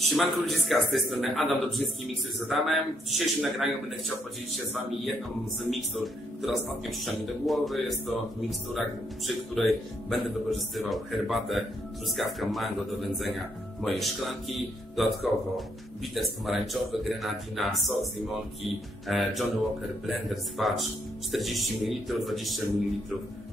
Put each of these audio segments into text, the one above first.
Siemanko ludziska, z tej strony Adam Dobrzyński, Mikstury z Adamem. W dzisiejszym nagraniu będę chciał podzielić się z Wami jedną z mikstur, która ostatnio przyszła mi do głowy. Jest to mikstura, przy której będę wykorzystywał herbatę truskawka mango do wędzenia mojej szklanki. Dodatkowo bitters pomarańczowy, grenadina, sok z limonki, e, Johnny Walker Blender z Batch 40 ml, 20 ml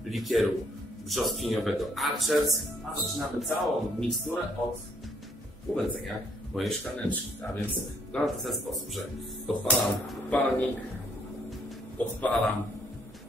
likieru brzoskwiniowego Archers. A zaczynamy całą miksturę od uwędzenia mojej szklaneczki. A więc wygląda to w ten sposób, że podpalam palnik, podpalam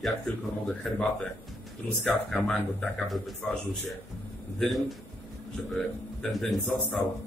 jak tylko mogę herbatę, truskawka, mango, tak aby wytwarzał się dym, żeby ten dym został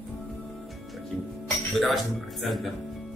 takim wyraźnym akcentem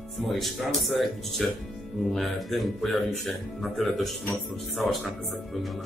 w mojej szklance. Jak widzicie, mm, dym pojawił się na tyle dość mocno, że cała szklanka zapełniona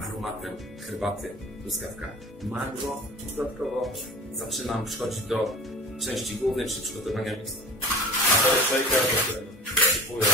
aromatem herbaty, truskawka, mango. Dodatkowo zaczynam przechodzić do części głównej, czyli przygotowania mikstur. Shaker, do którego wsypuję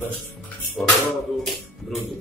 dość sporo lodu, brudu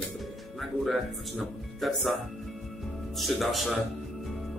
na górę. Zaczynam od bittersa, trzy dasze.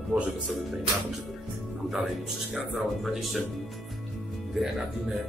Odłożę go sobie tutaj na bok, żeby nam dalej nie przeszkadzał. 20 ml grenadiny,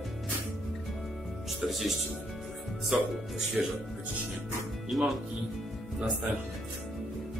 40 ml soku świeżo wyciśniętej limonki. Następnie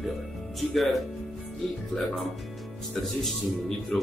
biorę jigger i wlewam 40 ml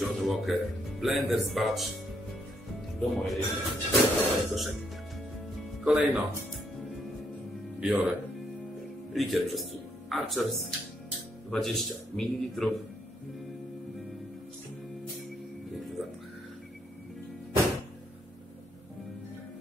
John Walker Blender z Batch do mojej koszeki. Kolejno biorę likier brzoskwini Archers 20 ml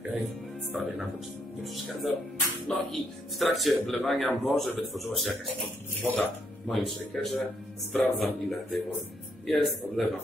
Ok, stawię na to, żeby nie przeszkadzał. No i w trakcie wlewania może wytworzyła się jakaś woda w moim shakerze. Sprawdzam ile tej wody jest, odlewam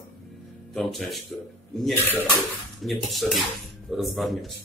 tą część, która nie chce, aby niepotrzebnie rozwadniać.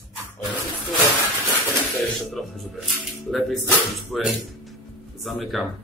Tutaj jeszcze trochę, żeby lepiej zrobić płyn. Zamykam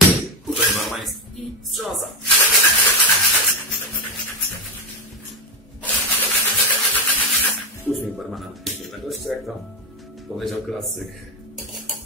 kubek barmański i wstrząsam. Uśmiech barmana na gościa, jak to powiedział klasyk.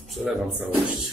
Przelewam całość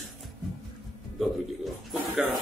do drugiego kubka.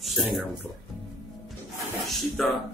Sięgam po sita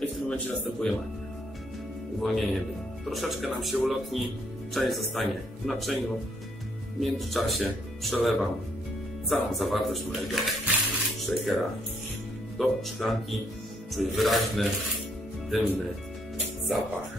i w tym momencie następuje. Uwolnienie. Troszeczkę nam się ulotni, część zostanie w naczyniu. W międzyczasie przelewam całą zawartość mojego shakera do szklanki. Czuję wyraźny, dymny zapach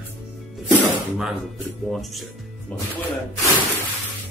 truskawki mango, który połączy się z płynem.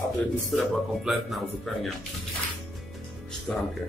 Aby mikstura była kompletna, uzupełniam szklankę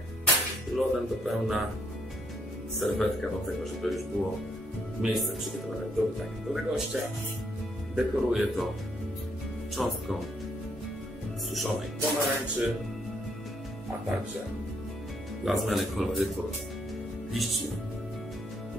lodem do pełna, serwetka do tego, żeby już było miejsce przygotowane do wydania do gościa. Dekoruję to cząstką suszonej pomarańczy, a także dla zmiany kolorytu liści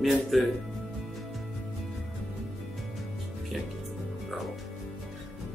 mięty.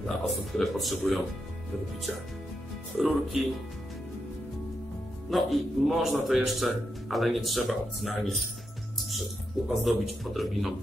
Dla osób, które potrzebują do wypicia rurki. No i można to jeszcze, ale nie trzeba opcjonalnie ozdobić odrobiną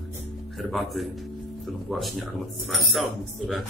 herbaty, którą właśnie aromatyzowałem całą miksturę.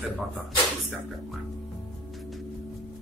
Herbata truskawka.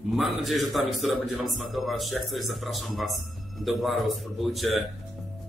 Mam nadzieję, że ta mikstura będzie Wam smakować. Jak coś zapraszam Was do baru, spróbujcie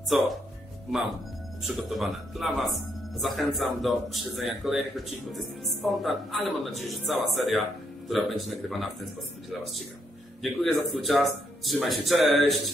co mam przygotowane dla Was. Zachęcam do śledzenia kolejnych odcinków. To jest taki spontan, ale mam nadzieję, że cała seria, która będzie nagrywana w ten sposób, będzie dla Was ciekawa. Dziękuję za Twój czas. Trzymaj się, cześć!